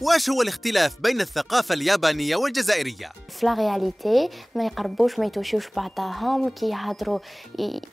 واش هو الاختلاف بين الثقافة اليابانية والجزائرية؟ في la réalité ما يقربوش ما يتوشوش بعضهم كي يهضروا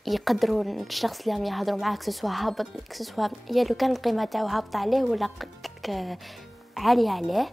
يقدروا الشخص اللي هم يهضروا معاه كسوا هابط كسوا هي لو كان القيمة تاعو هابطة عليه ولا عالية عليه.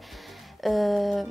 أه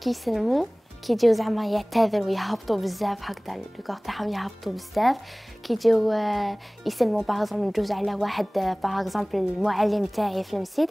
كي يسلموا كي يجيو زعما يعتذروا ويهبطوا بزاف هكذا لو تاعهم يهبطوا بزاف. كي يجيو آه، يسلموا par ندوز على واحد par المعلم تاعي في المسجد.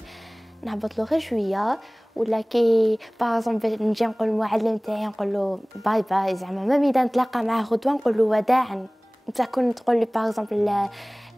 نهبط له غير شويه ولا كي باغ نجي نقول المعلم تاعي نقول له باي باي زعما ما اذا نتلاقى معاه غدوه نقول له وداعا انت كون تقول لي باغ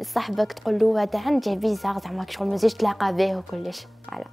صاحبك تقول له وداعا نجي بيزار زعما كي شغل ما تلاقى به وكلش فوالا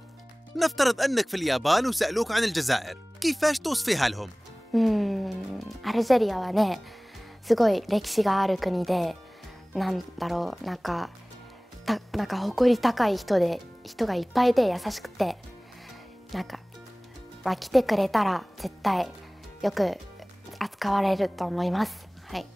نفترض انك في اليابان وسالوك عن الجزائر كيفاش توصفيها لهم うんアルジェリアはねすごい歴史がある国でなんだろうなんかたなんか誇り高い人で 人がいっぱいで優しくてなんか、まあ、来てくれたら絶対よく扱われると思います。はい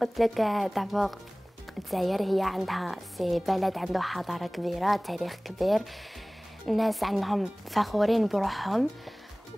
قلت لك دابور الجزائر هي عندها سي بلد عنده حضارة كبيرة تاريخ كبير الناس عندهم فخورين بروحهم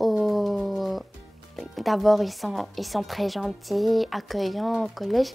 و d'abord ils sont ils sont très gentils accueillants au collège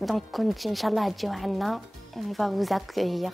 donc on va vous accueillir